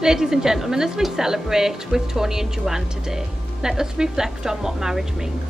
Ladies and gentlemen, as we celebrate with Tony and Joanne today, let us reflect on what marriage means.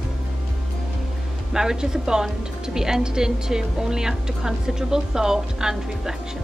Marriage is a bond to be entered into only after considerable thought and reflection.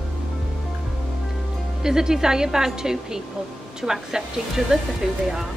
It is a desire by two people to accept each other for who they are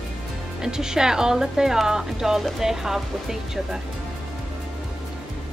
and to share all that they are and all that they have with each other.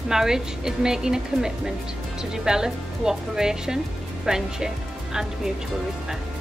Marriage is making a commitment to develop cooperation, friendship and mutual respect.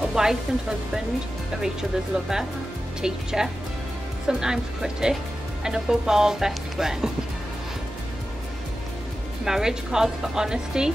A wife and husband are each other's lover, teacher, sometimes critic and above all best friend. Marriage calls for honesty,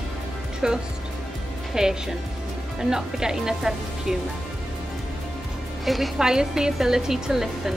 trust, patience and not forgetting a sense of humour. It requires the ability to listen,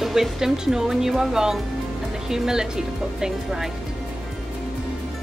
the wisdom to know when you are wrong and the humility to put things right.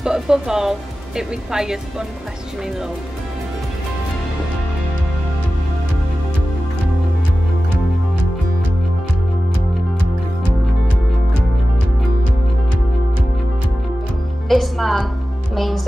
But above all, it requires unquestioning love.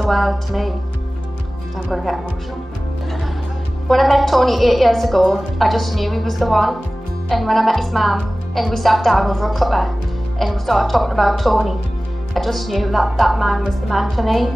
The to me. I'm going to get emotional. When I met Tony eight years ago, I just knew he was the one. And when I met his mum and we sat down over a cuppa and we started talking about Tony, I just knew that that man was the man for me.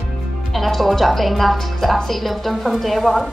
And I told Jacqueline that because I absolutely loved him from day one.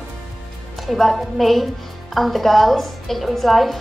He welcomed me and the girls into his life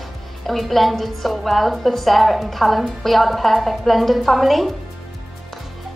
and we blended so well with Sarah and Callum. We are the perfect blended family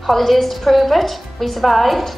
holidays to prove it. We survived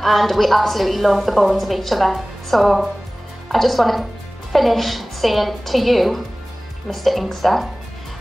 and we absolutely love the bones of each other. So I just want to finish saying to you, Mr. Inkster,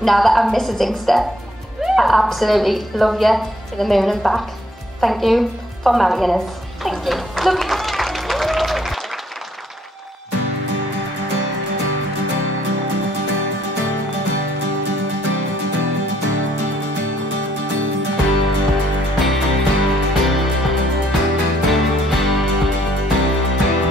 now that I'm Mrs. Inkster, I absolutely love you to the moon and back. Thank you for marrying us. Thank you. Love you.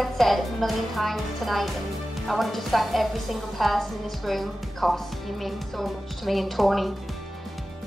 Get said a million times tonight and I want to just thank every single person in this room because you mean so much to me and Tony.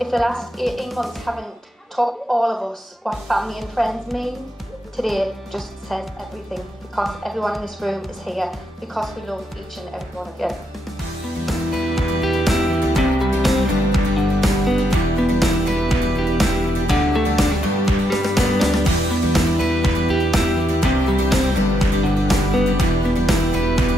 If the last 18 months haven't taught all of us what family and friends mean, today just says everything because everyone in this room is here because we love each and every one of you.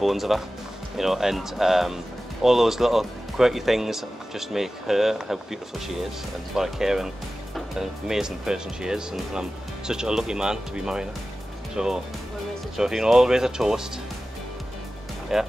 Bones of her, you know, and um, all those little quirky things just make her how beautiful she is and what a caring and amazing person she is and I'm such a lucky man to be marrying her. So, so if you can all raise a toast, yeah,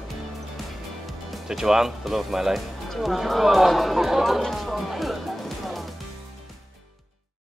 to Joanne, the love of my life. Joanne.